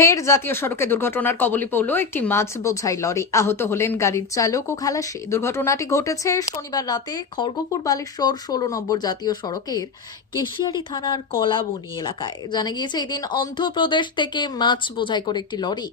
ফের জাতীয় সড়কে দুর্ঘটনার কবলে পড়ল একটি মাছ বোঝাই লরি। আহত হলেন গাড়ির চালক ও খালাসি। দুর্ঘটনাটি ঘটেছে শনিবার রাতে খড়গপুর বালেশ্বর ষোলো নম্বর জাতীয় সড়কের কেশিয়ারি থানার কলাবনি এলাকায়। জানা গিয়েছে, এদিন অন্ধ্রপ্রদেশ থেকে মাছ বোঝাই করে একটি লরি।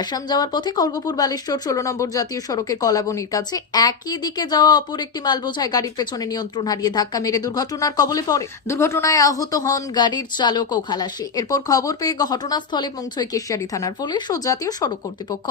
আসাম যাওয়ার পথে খড়গপুর বালেশ্বর ষোলো নম্বর জাতীয় সড়কের কলাবনির কাছে একই দিকে যাওয়া অপর একটি মাল বোঝাই গাড়ির পেছনে নিয়ন্ত্রণ হারিয়ে ধাক্কা মেরে দুর্ঘটনার কবলে পড়ে। দুর্ঘটনায় আহত হন গাড়ির চালক ও খালাসি। এরপর খবর পেয়ে ঘটনাস্থলে পৌঁছয় কেশিয়ারি থানার পুলিশ ও জাতীয় সড়ক কর্তৃপক্ষ।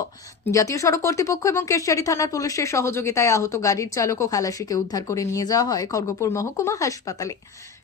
জাতীয় সড়ক কর্তৃপক্ষ এবং কেশিয়ারি থানার পুলিশের সহযোগিতায় আহত গাড়ির চালক ও খালাসিকে উদ্ধার করে নিয়ে যাওয়া হয় খড়গপুর মহকুমা হাসপাতালে।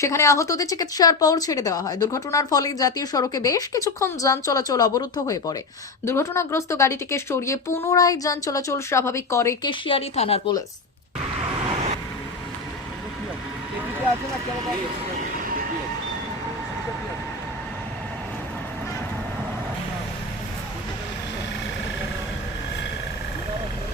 সেখানে আহতদের চিকিৎসার পর ছেড়ে দেওয়া হয়। দুর্ঘটনার ফলে জাতীয় সড়কে বেশ কিছুক্ষণ যান চলাচল অবরুদ্ধ হয়ে পড়ে। দুর্ঘটনাগ্রস্ত গাড়িটিকে সরিয়ে পুনরায় যান চলাচল স্বাভাবিক করে কেশিয়ারি থানার পুলিশ।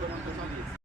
por uma pessoa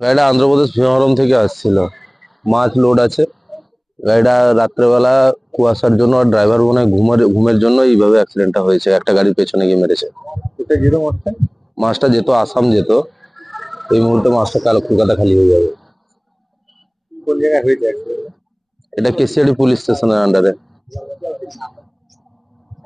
গাড়িটা অন্ধ্রপ্রদেশ ভীমহরম থেকে আসছিল। মাছ লোড আছে। গাড়িটা রাত্রেবেলা কুয়াশার জন্য আর ড্রাইভার মনে হয় ঘুমের ঘুমের জন্য এইভাবে অ্যাক্সিডেন্টটা হয়েছে। একটা গাড়ির পেছনে গিয়ে মেরেছে। মাছটা যেত আসাম যেত। এই মুহূর্তে মাছটা কাল কলকাতা খালি হয়ে যাবে। কোন জায়গায় হয়েছে এটা কেসিয়াড়ি পুলিশ স্টেশনের আন্ডারে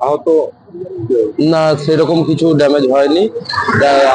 আহত? না সেরকম কিছু ড্যামেজ হয়নি।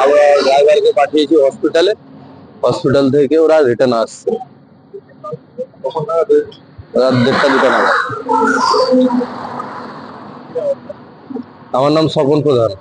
আমরা ড্রাইভারকে পাঠিয়েছি হসপিটালে হসপিটাল থেকে ওরা রিটার্ন আসছে? রাত দেড়টা দুটো নাগাদ আমার নাম স্বপন প্রধান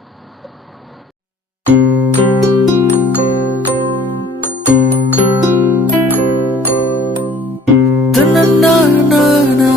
Ta-na-na-na-na,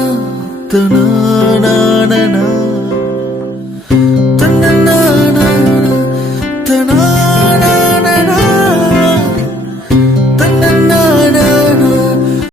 ta-na-na-na-na.